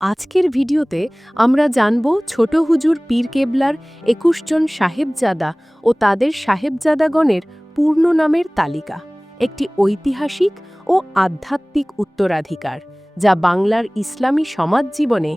আজকের ভিডিওতে আমরা জানব ছোট হুজুর পীর কেবলার একুশ জন সাহেবজাদা ও তাদের সাহেবজাদাগণের পূর্ণ নামের তালিকা, একটি ঐতিহাসিক ও আধ্যাত্মিক উত্তরাধিকার, যা বাংলার ইসলামী সমাজ জীবনে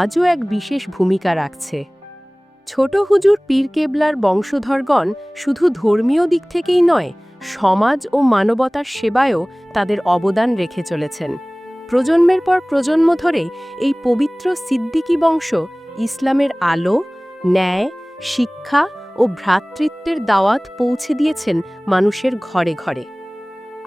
আজও এক বিশেষ ভূমিকা রাখছে। ছোট হুজুর পীর কেবলার বংশধরগণ শুধু ধর্মীয় দিক থেকেই নয়, সমাজ ও মানবতার সেবায়ও তাদের অবদান রেখে চলেছেন। প্রজন্মের পর প্রজন্ম ধরে এই পবিত্র সিদ্দিকী বংশ ইসলামের আলো, ন্যায়, শিক্ষা ও ভ্রাতৃত্বের দাওয়াত পৌঁছে দিয়েছেন মানুষের ঘরে ঘরে।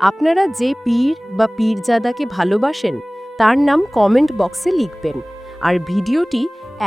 আপনারা যে পীর বা পীরজাদাকে ভালোবাসেন, তার নাম কমেন্ট বক্সে লিখবেন আর ভিডিওটি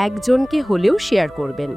একজনকে হলেও শেয়ার করবেন।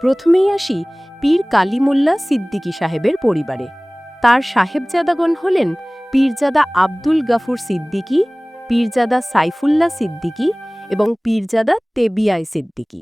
প্রথমেই আসি পীর কালিমুল্লা সিদ্দিকী সাহেবের পরিবারে। তার সাহেবজাদাগণ হলেন পীরজাদা আব্দুল গাফুর সিদ্দিকী পীরজাদা সাইফুল্লাহ সিদ্দিকী এবং পীরজাদা তেবিয়াই সিদ্দিকী।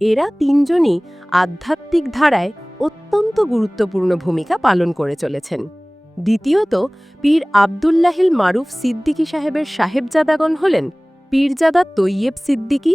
এরা তিনজনই আধ্যাত্মিক ধারায় অত্যন্ত গুরুত্বপূর্ণ ভূমিকা পালন করে চলেছেন। দ্বিতীয়ত, পীর আবদুল্লাহিল মারুফ সিদ্দিকী সাহেবের সাহেবজাদাগণ হলেন পীরজাদা তৈয়েব সিদ্দিকী,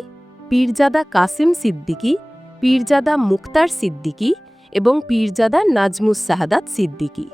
পীরজাদা কাসিম সিদ্দিকী, পীরজাদা মুক্তার সিদ্দিকী এবং পীরজাদা নাজমুস সাহাদাত সিদ্দিকী।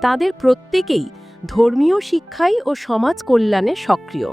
তাদের প্রত্যেকেই ধর্মীয় শিক্ষাই ও সমাজ কল্যাণে সক্রিয়।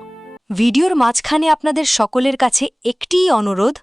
ভিডিওর মাঝখানে আপনাদের সকলের কাছে একটিই অনুরোধ।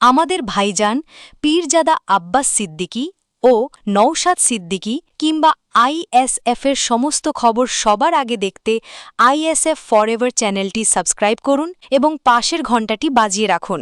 আমাদের ভাইজান পীরজাদা আব্বাস সিদ্দিকী ও নৌসাদ সিদ্দিকী কিংবা আইএসএফের সমস্ত খবর সবার আগে দেখতে আইএসএফ ফরএভার চ্যানেলটি সাবস্ক্রাইব করুন এবং পাশের ঘণ্টাটি বাজিয়ে রাখুন।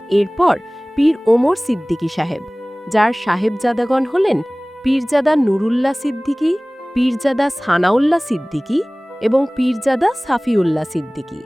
এরপর পীর ওমর সিদ্দিকী সাহেব যার সাহেবজাদাগণ হলেন পীরজাদা নুরুল্লাহ সিদ্দিকী পীরজাদা সানাউল্লাহ সিদ্দিকী এবং পীরজাদা সাফিউল্লাহ সিদ্দিকী।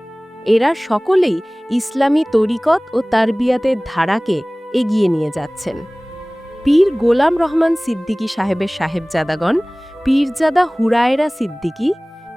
এরা সকলেই ইসলামী তরিকত ও তারবিয়াতের ধারাকে এগিয়ে নিয়ে যাচ্ছেন। পীর গোলাম রহমান সিদ্দিকী সাহেবের সাহেবজাদাগণ, পীরজাদা হুরায়রা সিদ্দিকী,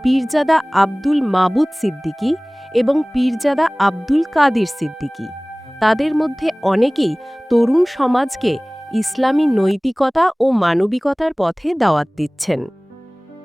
পীরজাদা আব্দুল মাবুদ সিদ্দিকী এবং পীরজাদা আব্দুল কাদির সিদ্দিকী। তাদের মধ্যে অনেকেই তরুণ সমাজকে ইসলামী নৈতিকতা ও মানবিকতার পথে দাওয়াত দিচ্ছেন।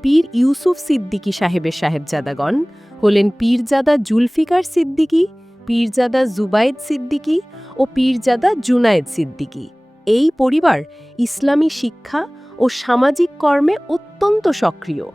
পীর ইউসুফ সিদ্দিকী সাহেবের সাহেবজাদাগণ, হলেন পীরজাদা জুলফিকার সিদ্দিকী, পীরজাদা জুবায়েদ সিদ্দিকী ও পীরজাদা জুনায়েদ সিদ্দিকী। এই পরিবার ইসলামী শিক্ষা ও সামাজিক কর্মে অত্যন্ত সক্রিয়।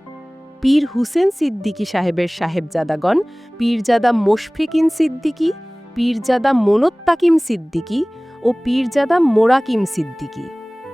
পীর হুসেন সিদ্দিকী সাহেবের সাহেবজাদাগণ, পীরজাদা মোশফিকিন সিদ্দিকী, পীরজাদা মোনত্তাকিম সিদ্দিকী ও পীরজাদা মোরাকিম সিদ্দিকী।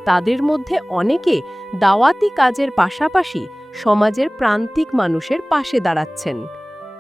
তাদের মধ্যে অনেকে দাওয়াতি কাজের পাশাপাশি সমাজের প্রান্তিক মানুষের পাশে দাঁড়াচ্ছেন।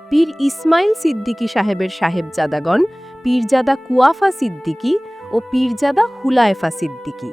পীর ইসমাইল সিদ্দিকী সাহেবের সাহেবজাদাগণ, পীরজাদা কুয়াফা সিদ্দিকী ও পীরজাদা হুলায়ফা সিদ্দিকী।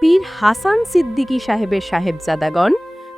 পীর হাসান সিদ্দিকী সাহেবের সাহেবজাদাগণ,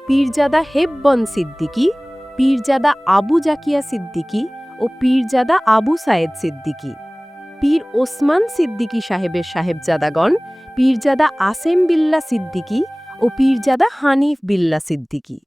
পীরজাদা হেব্বন সিদ্দিকী, পীরজাদা আবু জাকিয়া সিদ্দিকী ও পীরজাদা আবু সায়েদ সিদ্দিকী। পীর ওসমান সিদ্দিকী সাহেবের সাহেবজাদাগণ, পীরজাদা আসেম বিল্লা সিদ্দিকী ও পীরজাদা হানিফ বিল্লা সিদ্দিকী।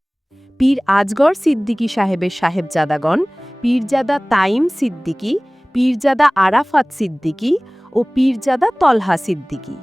পীর আজগর সিদ্দিকী সাহেবের সাহেবজাদাগণ, পীরজাদা তাইম সিদ্দিকী, পীরজাদা আরাফাত সিদ্দিকী ও পীরজাদা তলহা সিদ্দিকী।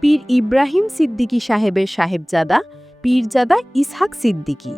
পীর ইব্রাহিম সিদ্দিকী সাহেবের সাহেবজাদা, পীরজাদা ইসহাক সিদ্দিকী।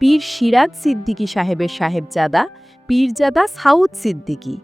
পীর সিরাজ সিদ্দিকী সাহেবের সাহেবজাদা, পীরজাদা সাউদ সিদ্দিকী।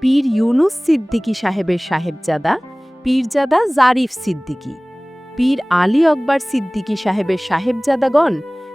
পীর ইউনুস সিদ্দিকী সাহেবের সাহেবজাদা, পীরজাদা জারিফ সিদ্দিকী। পীর আলী আকবর সিদ্দিকী সাহেবের সাহেবজাদাগণ,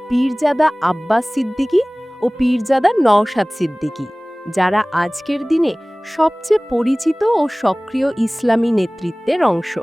পীরজাদা আব্বাস সিদ্দিকী ও পীরজাদা নওশাদ সিদ্দিকী, যারা আজকের দিনে সবচেয়ে পরিচিত ও সক্রিয় ইসলামী নেতৃত্বের অংশ।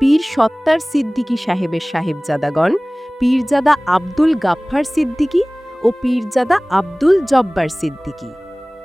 পীর সত্তার সিদ্দিকী সাহেবের সাহেবজাদাগণ, পীরজাদা আব্দুল গাফফার সিদ্দিকী ও পীরজাদা আব্দুল জব্বার সিদ্দিকী।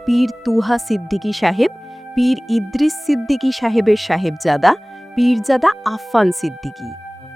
পীর তুহা সিদ্দিকী সাহেব, পীর ইদ্রিস সিদ্দিকী সাহেবের সাহেবজাদা, পীরজাদা আফফান সিদ্দিকী।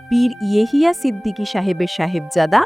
পীর ইয়েহিয়া সিদ্দিকী সাহেবের সাহেবজাদা,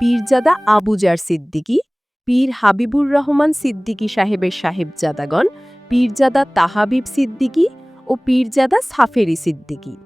পীরজাদা আবুজার সিদ্দিকী, পীর হাবিবুর রহমান সিদ্দিকী সাহেবের সাহেবজাদাগণ, পীরজাদা তাহাবিব সিদ্দিকী ও পীরজাদা সাফেরি সিদ্দিকী।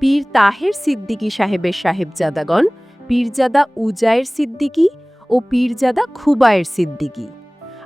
পীর তাহের সিদ্দিকী সাহেবের সাহেবজাদাগণ, পীরজাদা উজায়ের সিদ্দিকী ও পীরজাদা খুবায়ের সিদ্দিকী।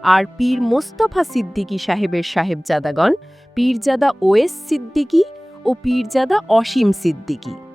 আর পীর মোস্তফা সিদ্দিকী সাহেবের সাহেবজাদাগণ, পীরজাদা ওয়েস সিদ্দিকী ও পীরজাদা অসীম সিদ্দিকী।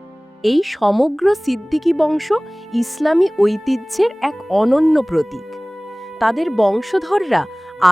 এই সমগ্র সিদ্দিকী বংশ ইসলামী ঐতিহ্যের এক অনন্য প্রতীক। তাদের বংশধররা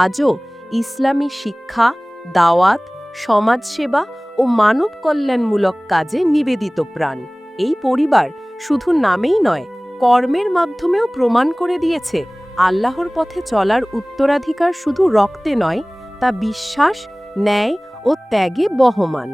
আজও ইসলামী শিক্ষা, দাওয়াত, সমাজসেবা ও মানব কল্যাণমূলক কাজে নিবেদিত প্রাণ। এই পরিবার শুধু নামেই নয়, কর্মের মাধ্যমেও প্রমাণ করে দিয়েছে, আল্লাহর পথে চলার উত্তরাধিকার শুধু রক্তে নয়, তা বিশ্বাস, ন্যায় ও ত্যাগে বহমান।